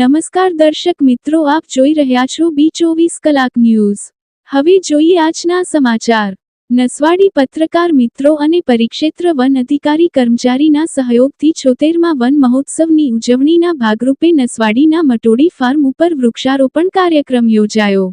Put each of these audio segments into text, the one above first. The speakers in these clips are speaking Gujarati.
નમસ્કાર દર્શક મિત્રો, આપ જોઈ રહ્યા છો બી ચોવીસ કલાક ન્યૂઝ. હવે જોઈએ આજના સમાચાર. નસવાડી પત્રકાર મિત્રો અને પરિક્ષેત્ર વન અધિકારી કર્મચારીના સહયોગથી છોતેરમાં વન મહોત્સવની ઉજવણીના ભાગરૂપે નસવાડીના મટોડી ફાર્મ ઉપર વૃક્ષારોપણ કાર્યક્રમ યોજાયો.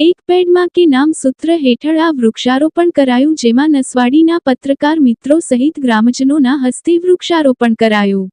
એક પેડમાં કે નામ સૂત્ર હેઠળ આ વૃક્ષારોપણ કરાયું, જેમાં નસવાડીના પત્રકાર મિત્રો સહિત ગ્રામજનોના હસ્તે વૃક્ષારોપણ કરાયું.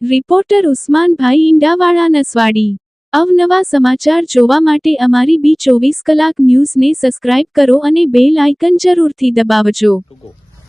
રિપોર્ટર ઉસ્માનભાઈ ઈંડાવાળા નસવાડી અવનવા સમાચાર જોવા માટે અમારી બી ચોવીસ કલાક ન્યૂઝને સબસ્ક્રાઇબ કરો અને બેલ આઇકન જરૂરથી દબાવજો.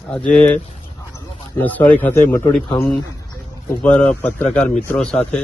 આજે નસવાડી ખાતે મટોડી ફાર્મ ઉપર પત્રકાર મિત્રો સાથે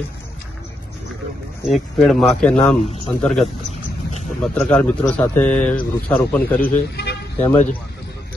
એક પેડ મા કે નામ અંતર્ગત પત્રકાર મિત્રો સાથે વૃક્ષારોપણ કર્યું છે. તેમજ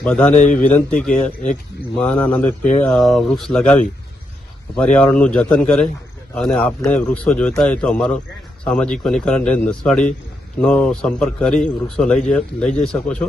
બધાને એવી વિનંતી કે એક માના નામે વૃક્ષ લગાવી પર્યાવરણનું જતન કરે અને આપણે વૃક્ષો જોઈતા હોય તો અમારો સામાજિક વનીકરણ રેન્જ નસવાડીનો સંપર્ક કરી વૃક્ષો લઈ લઈ જઈ શકો છો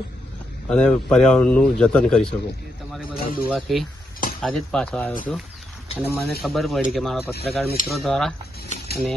અને પર્યાવરણનું જતન કરી શકો. તમારી બધા દુઆથી આજે જ પાછો આવ્યો છું. અને મને ખબર પડી કે મારા પત્રકાર મિત્રો દ્વારા અને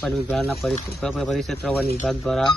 વન વિભાગના પરિક્ષેત્ર વન વિભાગ દ્વારા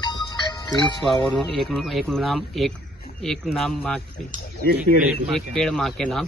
વૃક્ષ વાવોનું એક એક નામ એક એક નામમાં એક પેડમાં કે નામ.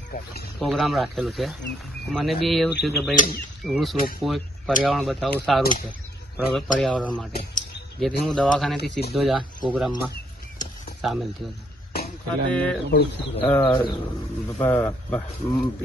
પ્રોગ્રામ રાખેલું છે. મને બી એવું થયું કે ભાઈ વૃક્ષ રોપવું એક પર્યાવરણ બતાવવું સારું છે. પર- પર્યાવરણ માટે. જેથી હું દવાખાનેથી સીધો જ આ પ્રોગ્રામમાં સામેલ થયો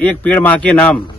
એક પેડમાં કે નામ.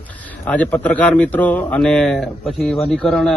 આજે પત્રકાર મિત્રો અને પછી વનીકરણ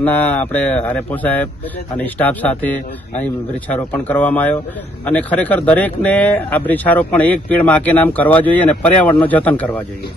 ના આપણે હરેપો સાહેબ અને સ્ટાફ સાથે અહીં વૃક્ષારોપણ કરવામાં આવ્યો. અને ખરેખર દરેકને આ વૃક્ષારોપણ એક પેડમાં કે નામ કરવા જોઈએ અને પર્યાવરણનું જતન કરવા જોઈએ.